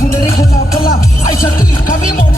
คุณได้คนเอาคนละไอ้ฉันตื่นคำนี้หมด